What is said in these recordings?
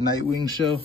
Nightwing show.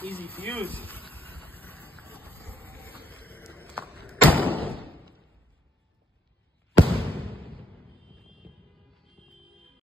Easy fuse.